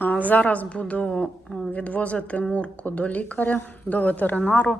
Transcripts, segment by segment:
Зараз буду е, відвозити Мурку до лікаря, до ветеринару.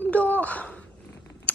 До...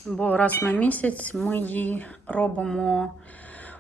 Бо раз на місяць ми їй робимо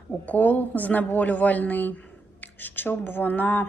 укол знеболювальний, щоб вона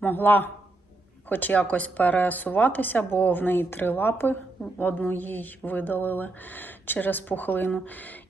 могла хоч якось пересуватися, бо в неї три лапи, одну їй видалили через пухлину.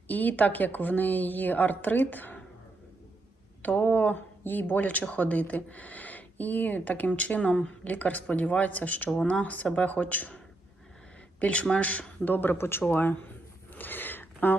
І так як в неї артрит, то їй боляче ходити. І таким чином лікар сподівається, що вона себе хоч більш-менш добре почуває.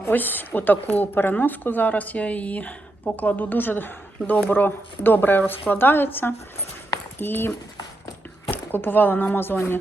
Ось у таку переноску зараз я її покладу. Дуже добро, добре розкладається. І купувала на Амазоні.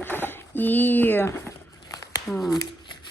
І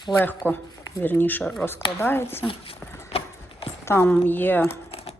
легко, вірніше, розкладається. Там є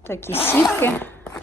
такі сітки,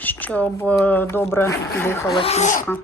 щоб е, добре дихала кішка.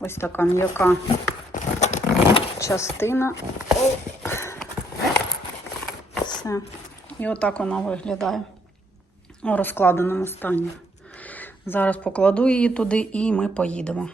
Ось така м'яка частина. Все. І отак вона виглядає у розкладеному стані. Зараз покладу її туди і ми поїдемо.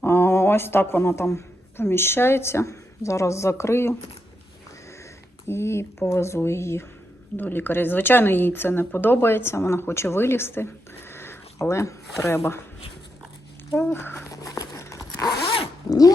Ось так вона там поміщається. Зараз закрию і повезу її до лікаря. Звичайно, їй це не подобається, вона хоче вилізти, але треба. Ох. Ні.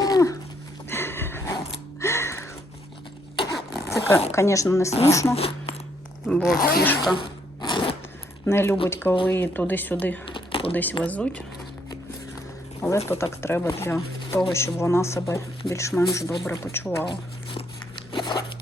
Це, звісно, не смішно, бо кішка не любить, коли її туди-сюди кудись везуть. Але то так треба для того, щоб вона себе більш-менш добре почувала.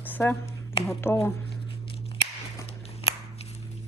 Все, готово.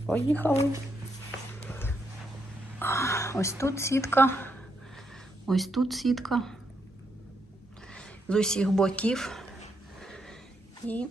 Поїхали. Ось тут сітка. Ось тут сітка. З усіх боків. І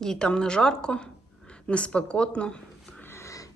їй там не жарко, не спекотно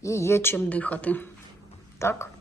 і є чим дихати. Так.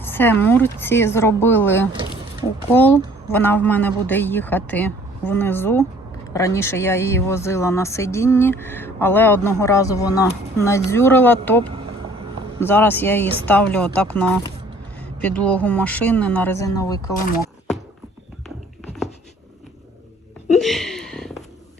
Все, Мурці зробили укол. Вона в мене буде їхати внизу. Раніше я її возила на сидінні, але одного разу вона надзюрила, то зараз я її ставлю отак на підлогу машини на резиновий килимок.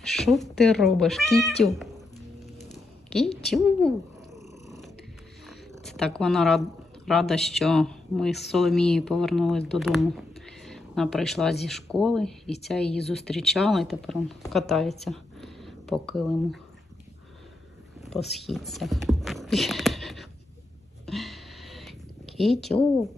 Що ти робиш, кітю? Кітю. Це так вона рада, що ми з Соломією повернулись додому. Вона прийшла зі школи, і ця її зустрічала, і тепер он катається по килиму, по східцях. Кітю.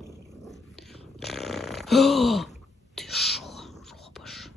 Ти що робиш?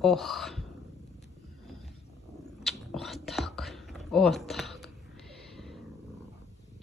Ох. Отак. Отак.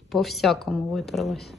По всякому витерлась.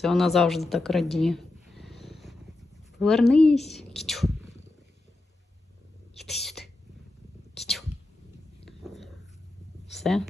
Це вона завжди так радіє. Повернись. Кічу. Іди сюди. Кічу. Все.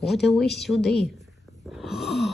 Подивись сюди. О,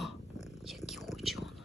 які очі вона.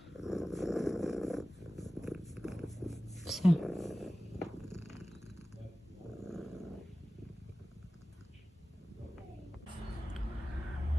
Все.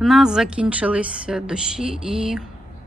У нас закінчились дощі, і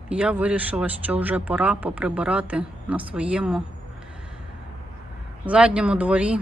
я вирішила, що вже пора поприбирати на своєму задньому дворі.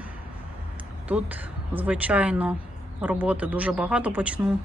Тут, звичайно, роботи дуже багато почну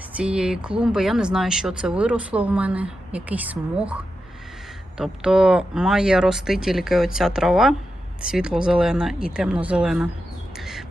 з цієї клумби. Я не знаю, що це виросло в мене, якийсь мох. Тобто має рости тільки оця трава світло-зелена і темно-зелена.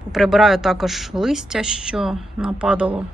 Поприбираю також листя, що нападало,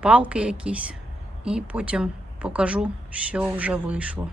палки якісь, і потім покажу, що вже вийшло.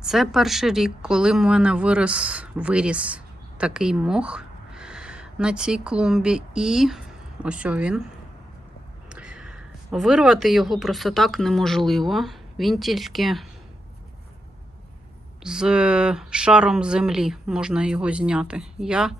Це перший рік, коли в мене виріс, виріс такий мох на цій клумбі, і ось він. Вирвати його просто так неможливо. Він тільки з шаром землі можна його зняти. Я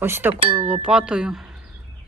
ось такою лопатою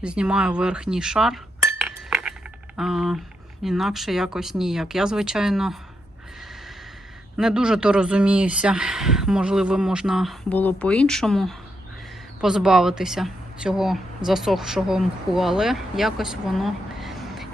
знімаю верхній шар. А, Інакше якось ніяк. Я, звичайно, не дуже то розуміюся. Можливо, можна було по-іншому позбавитися цього засохшого мху, але якось воно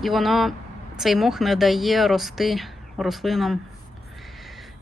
і воно цей мох не дає рости рослинам,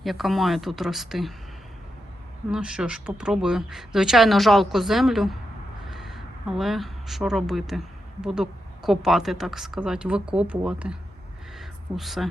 яка має тут рости. Ну що ж, попробую. Звичайно, жалко землю, але що робити? Буду копати, так сказати, викопувати усе.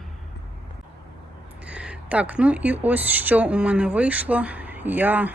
Так, ну і ось що у мене вийшло. Я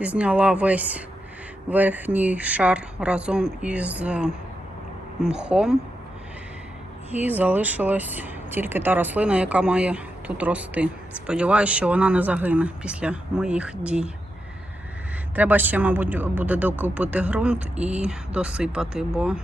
зняла весь верхній шар разом із е, мхом. І залишилась тільки та рослина, яка має тут рости. Сподіваюсь, що вона не загине після моїх дій. Треба ще, мабуть, буде докупити ґрунт і досипати, бо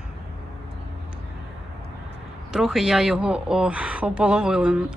трохи я його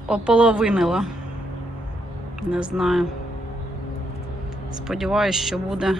ополовинила. Не знаю. Сподіваюсь, що буде.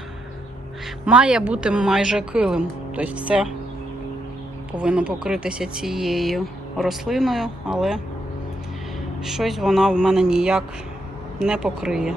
Має бути майже килим. Тобто все повинно покритися цією рослиною, але щось вона в мене ніяк не покриє.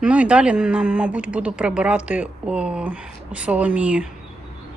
Ну і далі, мабуть, буду прибирати у, у соломії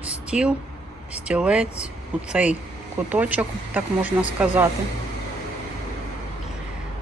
стіл, стілець, у цей куточок, так можна сказати.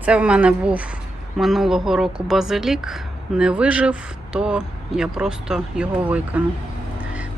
Це в мене був минулого року базилік, не вижив, то я просто його викину.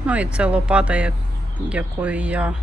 Ну і це лопата, як- якою я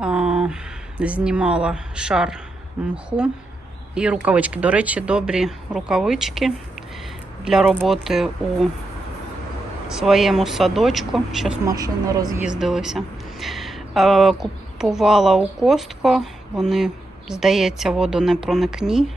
а, знімала шар мху. І рукавички. До речі, добрі рукавички для роботи у своєму садочку. Щось машини роз'їздилися. Е, Купувала у Костко. Вони, здається, водонепроникні.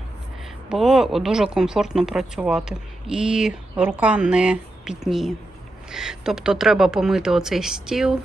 Було дуже комфортно працювати. І рука не пітніє. Тобто треба помити оцей стіл.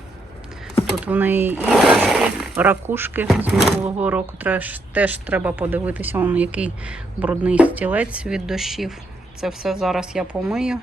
Тут в неї іграшки, ракушки з минулого року. Теж, теж треба подивитися, он який брудний стілець від дощів. Це все зараз я помию.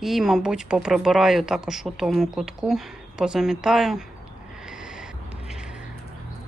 І, мабуть, поприбираю також у тому кутку, позамітаю.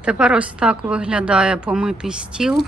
Тепер ось так виглядає помитий стіл.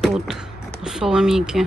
Тут у Соломійки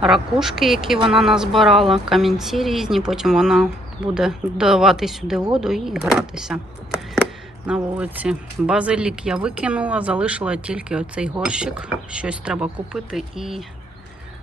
ракушки, які вона назбирала, камінці різні, потім вона буде додавати сюди воду і гратися на вулиці. Базилік я викинула, залишила тільки оцей горщик. Щось треба купити і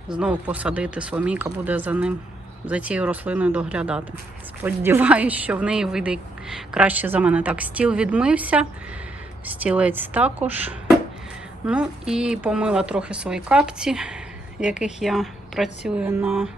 знову посадити. Соломійка буде за ним, за цією рослиною доглядати. Сподіваюсь, що в неї вийде краще за мене. Так, стіл відмився, стілець також. Ну і помила трохи свої капці, в яких я працюю на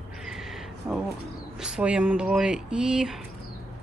в своєму дворі. І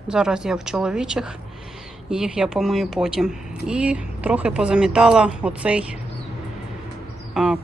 зараз я в чоловічих, їх я помию потім. І трохи позамітала оцей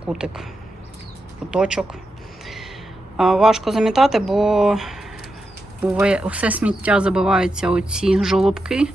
кутик, куточок. Важко замітати, бо все сміття забиваються оці жолобки.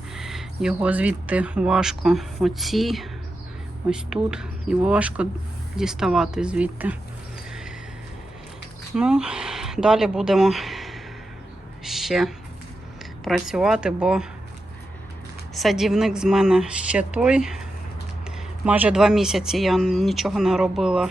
Його звідти важко оці, ось тут. І важко діставати звідти. Ну, далі будемо ще працювати, бо садівник з мене ще той. Майже два місяці я нічого не робила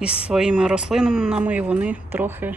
із своїми рослинами, і вони трохи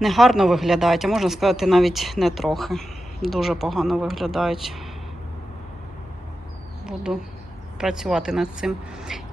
негарно виглядають, а можна сказати, навіть не трохи. Дуже погано виглядають. Буду працювати над цим.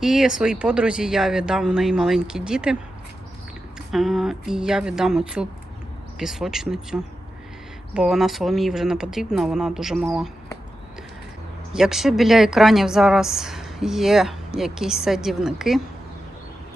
І своїй подрузі я віддам в неї маленькі діти. І я віддам оцю пісочницю, бо вона Соломії вже не потрібна, вона дуже мала. Якщо біля екранів зараз є якісь садівники,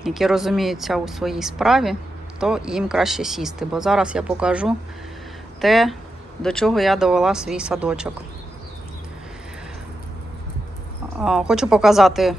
які розуміються у своїй справі, то їм краще сісти, бо зараз я покажу те, до чого я довела свій садочок. Хочу показати,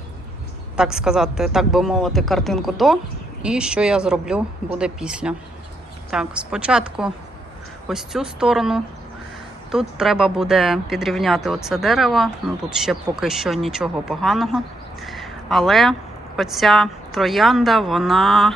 так сказати, так би мовити, картинку до і що я зроблю буде після. Так, спочатку ось цю сторону. Тут треба буде підрівняти оце дерево. Ну тут ще поки що нічого поганого. Але оця троянда, вона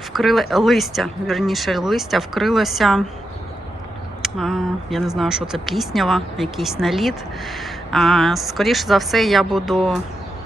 вкрила листя, вірніше, листя вкрилося Я не знаю, що це пліснява, якийсь наліт. Скоріше за все, я буду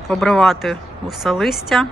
обривати усе листя.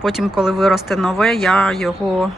Потім, коли виросте нове, я його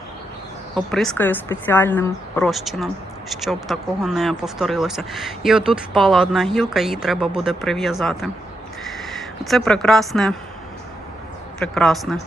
оприскаю спеціальним розчином, щоб такого не повторилося. І отут впала одна гілка, її треба буде прив'язати. Це прекрасне, прекрасне.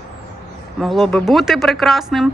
Могло би бути прекрасним.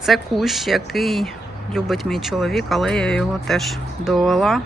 Це кущ, який любить мій чоловік, але я його теж довела.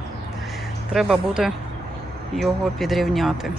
Треба буде його підрівняти.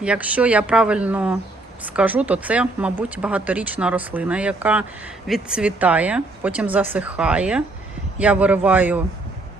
Якщо я правильно скажу, то це, мабуть, багаторічна рослина, яка відцвітає, потім засихає. Я вириваю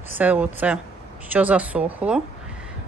все оце, що засохло,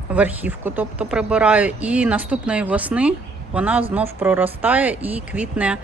верхівку, тобто прибираю, і наступної весни вона знов проростає і квітне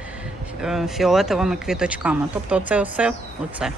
е, фіолетовими квіточками. Тобто, оце все оце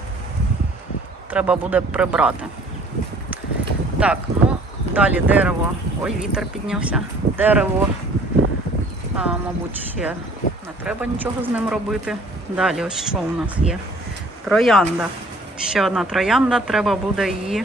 треба буде прибрати. Так, ну далі дерево. Ой, вітер піднявся. Дерево, а, мабуть, ще не треба нічого з ним робити. Далі, ось що у нас є? Троянда. Ще одна троянда, треба буде її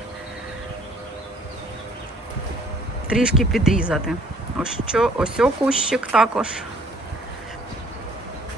трішки підрізати. Ось що, ось о кущик також.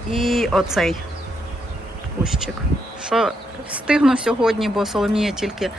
І оцей кущик. Що встигну сьогодні, бо Соломія тільки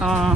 а,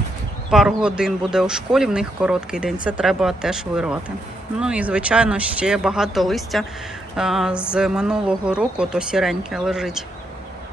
пару годин буде у школі, в них короткий день. Це треба теж вирвати. Ну і, звичайно, ще багато листя з минулого року, то сіреньке лежить.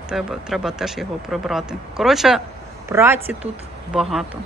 Треба, треба теж його прибрати. Коротше, праці тут багато.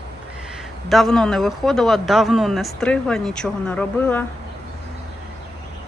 Давно не виходила, давно не стригла, нічого не робила.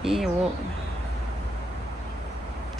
І о,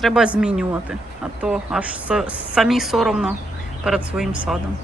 треба змінювати, а то аж самі соромно перед своїм садом.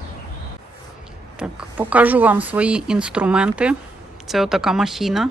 Так, покажу вам свої інструменти. Це отака махіна.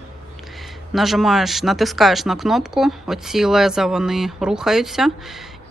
Нажимаєш, натискаєш на кнопку, оці леза вони рухаються,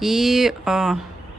і а,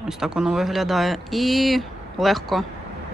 ось так воно виглядає. І легко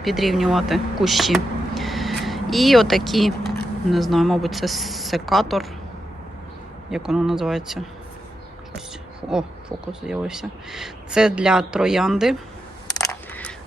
підрівнювати кущі. І отакі, не знаю, мабуть, це секатор. Як воно називається? Щось. О, фокус з'явився. Це для троянди.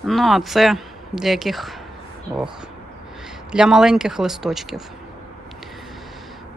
Ну, а це для яких. Ох. Для маленьких листочків.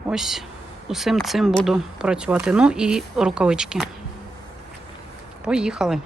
Ось усім цим буду працювати. Ну і рукавички. Поїхали.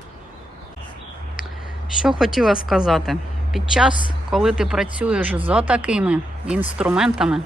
Що хотіла сказати? Під час, коли ти працюєш з такими інструментами,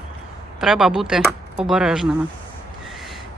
треба бути обережними.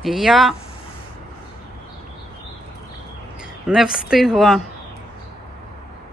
Я не встигла.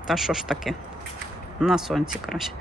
Та що ж таке? На сонці краще.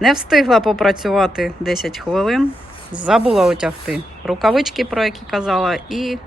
Не встигла попрацювати 10 хвилин, забула отягти рукавички, про які казала, і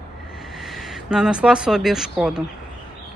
нанесла собі шкоду.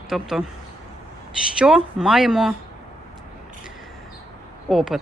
Тобто, що маємо опит?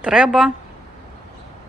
Треба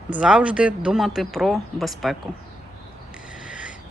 завжди думати про безпеку.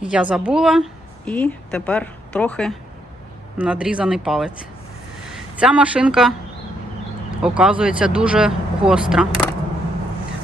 Я забула і тепер трохи надрізаний палець. Ця машинка, оказується, дуже гостра.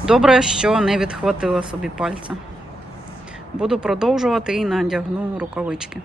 Добре, що не відхватила собі пальця. Буду продовжувати і надягну рукавички.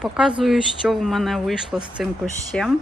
Показую, що в мене вийшло з цим кущем.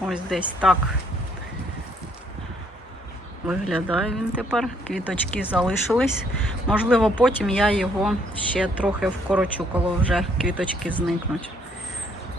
Ось десь так виглядає він тепер. Квіточки залишились. Можливо, потім я його ще трохи вкорочу, коли вже квіточки зникнуть.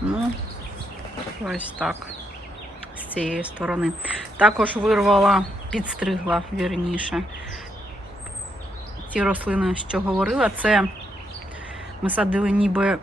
Ну, ось так. Цієї сторони. Також вирвала, підстригла вірніше. Ті рослини, що говорила, це ми садили ніби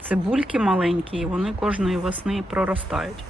цибульки маленькі, і вони кожної весни проростають.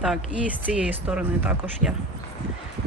Так, і з цієї сторони також я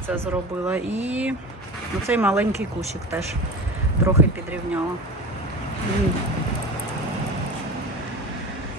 це зробила. І оцей маленький кущик теж трохи підрівняла.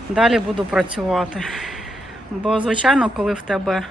Далі буду працювати. Бо, звичайно, коли в тебе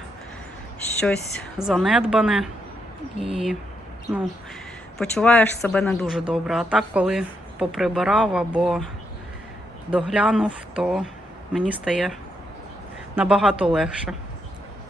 щось занедбане і ну, почуваєш себе не дуже добре. А так, коли поприбирав або доглянув, то мені стає набагато легше.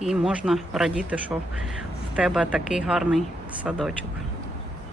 І можна радіти, що в тебе такий гарний садочок.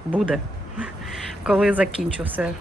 Буде, коли закінчу все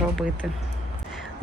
робити.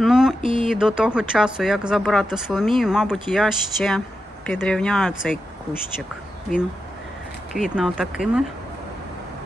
Ну і до того часу, як забирати Соломію, мабуть, я ще підрівняю цей кущик. Він квітне отакими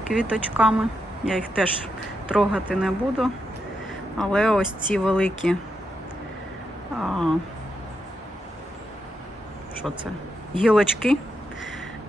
квіточками. Я їх теж трогати не буду. Але ось ці великі. А, що це? Гілочки.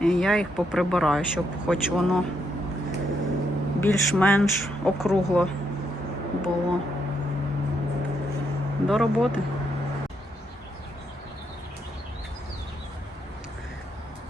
Я їх поприбираю, щоб хоч воно більш-менш округло було. До роботи.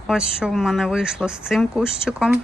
Ось що в мене вийшло з цим кущиком.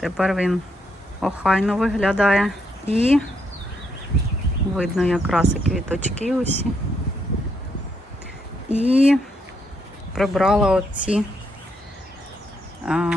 Тепер він охайно виглядає. І видно якраз і квіточки усі. І прибрала оці а,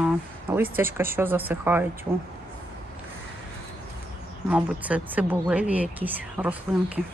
листячка, що засихають у, мабуть, це цибулеві якісь рослинки.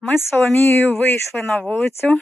Ми з Соломією вийшли на вулицю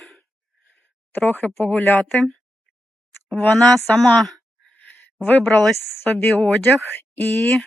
трохи погуляти. Вона сама вибрала собі одяг і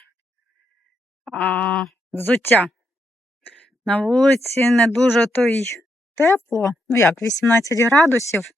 а, взуття. На вулиці не дуже то й тепло, ну як, 18 градусів,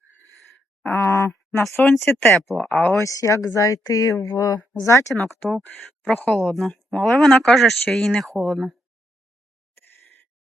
на сонці тепло. А ось як зайти в затінок, то прохолодно. Але вона каже, що їй не холодно.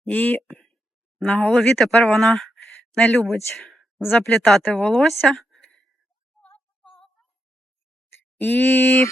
І на голові тепер вона не любить заплітати волосся. І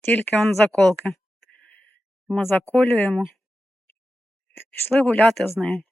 тільки он заколки. Ми заколюємо. Пішли гуляти з нею.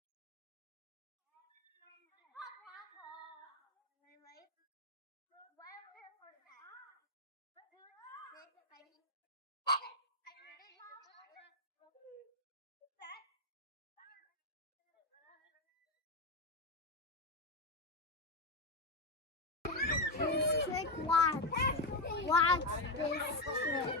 Watch this trick.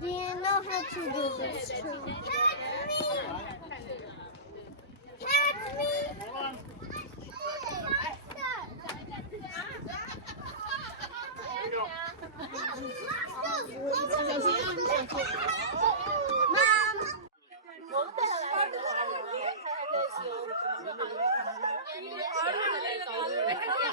Do you know how to do this trick? Catch me! Catch me! Mom!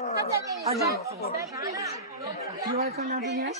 You want to come down from here?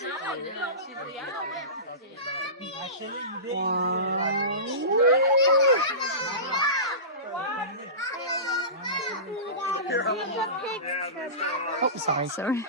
Oh, sorry. Sorry.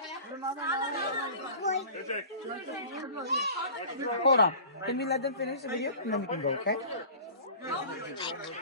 Hold on. Can we let them finish the video and then we can go, okay?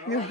You're.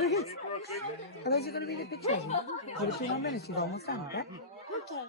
Otherwise, you're going to be the pictures. For two more minutes, she's almost done, okay? There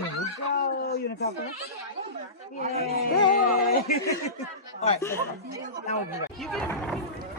we go. You want to talk to? Yay. All right. Now we'll be right.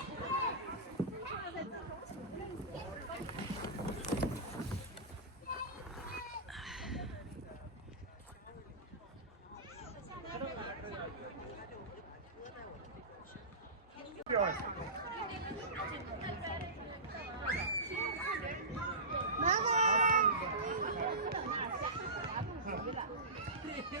One,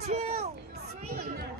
two, three,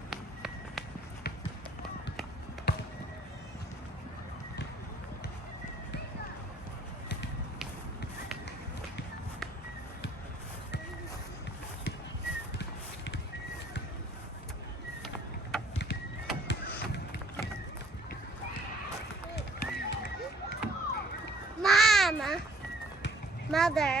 Mother,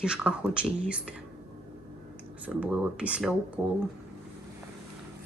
Кішка хоче їсти. Особливо після уколу.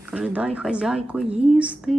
Каже, дай хазяйко їсти.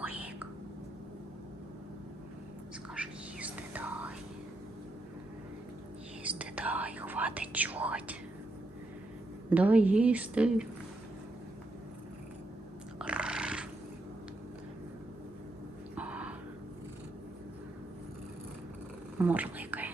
Мурік. Скаже, їсти дай. Їсти дай, хватить чухать. Дай їсти. Мурликає.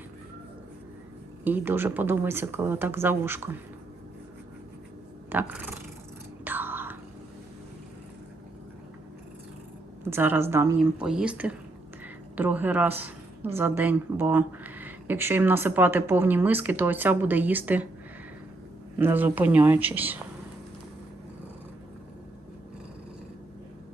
Їй дуже подобається, коли так за вушко. Так? Да. Зараз дам їм поїсти другий раз за день, бо якщо їм насипати повні миски, то оця буде їсти не зупиняючись.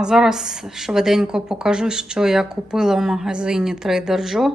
А зараз швиденько покажу, що я купила в магазині Trader Joe.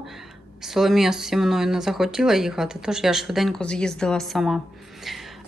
Соломія зі мною не захотіла їхати, тож я швиденько з'їздила сама.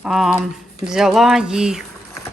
А, взяла їй,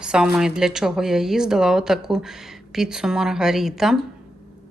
саме для чого я їздила, отаку піцу Маргаріта.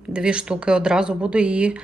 Дві штуки одразу буду її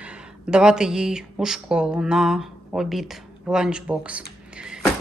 давати їй у школу на обід в ланчбокс.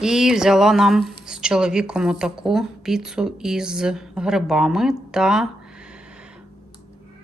І взяла нам з чоловіком отаку піцу із грибами та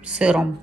сиром.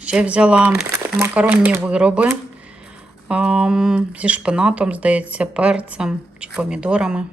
Ще взяла макаронні вироби ем, зі шпинатом, здається, перцем чи помідорами.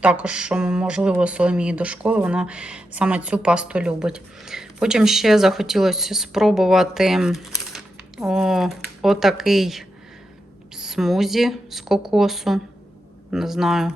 Також, можливо, Соломії до школи, вона саме цю пасту любить. Потім ще захотілося спробувати о, отакий смузі з кокосу. Не знаю,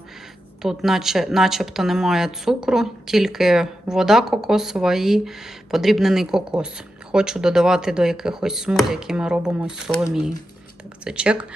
тут наче, начебто немає цукру, тільки вода кокосова і подрібнений кокос. Хочу додавати до якихось смузі, які ми робимо з соломії. Так, це чек.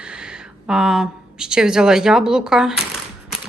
А, ще взяла яблука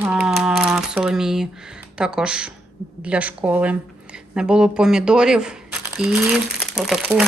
а, соломії, також для школи. Не було помідорів і отаку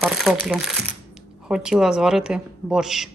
картоплю. Хотіла зварити борщ.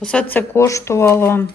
Усе це коштувало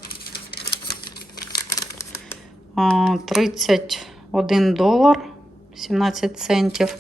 31 долар 17 центів.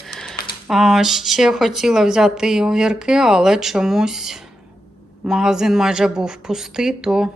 Ще хотіла взяти і огірки, але чомусь магазин майже був пустий, то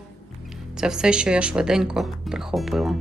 це все, що я швиденько прихопила.